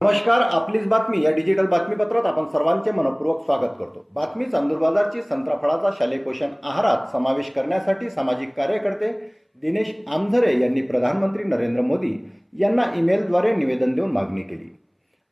नमस्कार आपलीच बातमी. या डिजिटल बातमीपत्रात आपण सर्वांचे मनपूर्वक स्वागत करतो. बातमी चांदूर बाजारची संत्राफळाचा शालेय पोषण आहारात समावेश करण्यासाठी सामाजिक कार्यकर्ते दिनेश आमझरे यांनी प्रधानमंत्री नरेंद्र मोदी यांना ईमेलद्वारे निवेदन देऊन मागणी केली.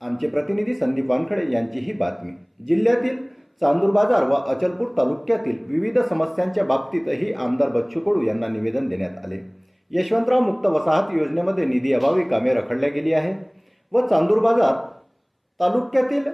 आमचे प्रतिनिधी संदीप वानखडे यांची ही बातमी. जिल्ह्यातील चांदूर बाजार व अचलपूर तालुक्यातील विविध समस्यांच्या बाबतीतही आमदार बच्चू कडू यांना निवेदन देण्यात आले. यशवंतराव मुक्त वसाहत योजनेमध्ये निधी अभावी कामे रखडल्या गेली आहे व चांदूर बाजार तालुक्यातील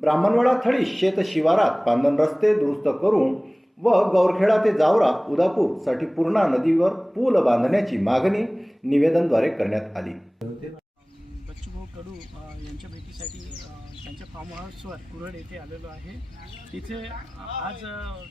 ब्राह्मणवाडा थळी शेत शिवारात पांदन रस्ते दुरुस्त करून व गौरखेडा ते जावरा उदापूरसाठी पूर्णा नदीवर पूल बांधण्याची मागणी निवेदनद्वारे करण्यात आली. कडू यांच्या भेटीसाठी त्यांच्या फार्म हाऊसवर कुरड येथे आलेलो आहे. तिथे आज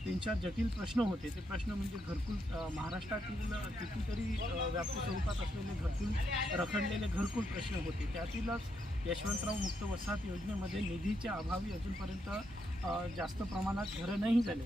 तीन चार जटिल प्रश्न होते. ते प्रश्न म्हणजे घरकुल महाराष्ट्रातील कितीतरी व्यापक व्याप्त स्वरूपात असलेले घरकुल रखडलेले घरकुल प्रश्न होते. त्यातीलच यशवंतराव मुक्त वसाहत योजनेमध्ये निधीच्या अभावी अजूनपर्यंत जास्त प्रमाणात घरं नाही झाले.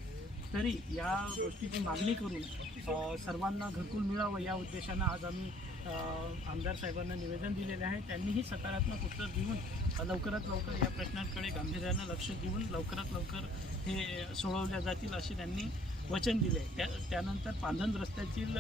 तरी या गोष्टीची मागणी करून सर्वांना घरकुल मिळावं या उद्देशानं आज आम्ही आमदार साहेबांना निवेदन दिलेले आहे. त्यांनीही सकारात्मक उत्तर देऊन लवकरात लवकर या प्रश्नांकडे गांभीर्यानं लक्ष देऊन लवकरात लवकर हे सोडवल्या जातील असे त्यांनी वचन दिले त्या त्यानंतर पांधन रस्त्यातील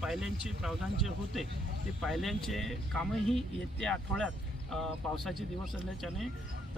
पायल्यांचे प्रावधान जे होते ते पायल्यांचे कामही येत्या आठवड्यात पावसाचे दिवस असल्याच्याने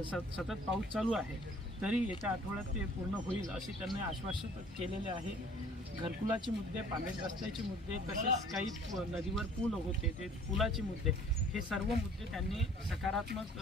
सतत पाऊस चालू आहे. तरी येत्या आठवड्यात ते पूर्ण होईल असे त्यांनी आश्वासन केलेले आहे. घरकुलाचे मुद्दे पाण्यात रस्त्याचे मुद्दे तसेच काही नदीवर पूल होते ते पुलाचे मुद्दे हे सर्व मुद्दे त्यांनी सकारात्मक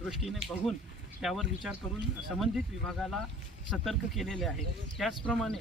दृष्टीने बघून त्यावर विचार करून संबंधित विभागाला सतर्क केलेले आहे. त्याचप्रमाणे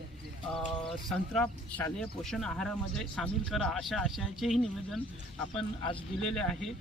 संत्रा शालेय पोषण आहारामध्ये सामील करा अशा आशयाचेही निवेदन आपण आज दिलेले आहे.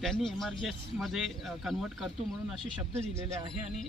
त्यांनी एम आर जी एसमध्ये कन्वर्ट करतो म्हणून असे शब्द दिलेले आहे आणि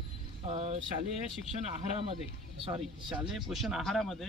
शालेय शिक्षण आहारामध्ये सॉरी शालेय पोषण आहारामध्ये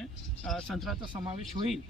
अ, संत्र्याचा समावेश होईल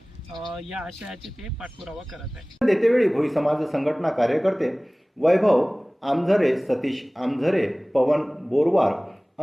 या आशयाचे ते पाठपुरावा करत आहे. देतेवेळी भोई समाज संघटना कार्यकर्ते वैभव आमझरे सतीश आमझरे पवन बोरवार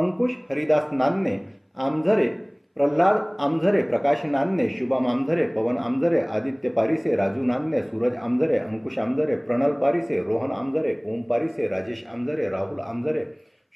अंकुश हरिदास नान्ने आमझरे प्रल्हाद आमझरे प्रकाश नान्ने शुभम आमझरे पवन आमझरे आदित्य पारिसे राजू नान्ने सूरज आमझरे अंकुश आमझरे प्रणल पारिसे रोहन आमझरे ओम पारिसे राजेश आमझरे राहुल आमझरे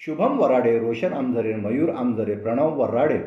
शुभम वराडे रोशन आमझरे मयूर आमझरे प्रणव वराडे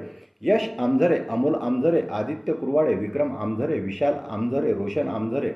यश आमझरे अमोल आमझरे आदित्य कुरवाडे विक्रम आमझरे विशाल आमझरे रोशन आमझरे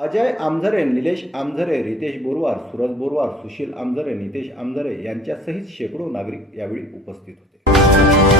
अजय आमझरे निलेश आमझरे रितेश बोरवार सूरज बोरवार सुशील आमझरे नितेश आमझरे यांच्यासहित शेकडो नागरिक यावेळी उपस्थित होते.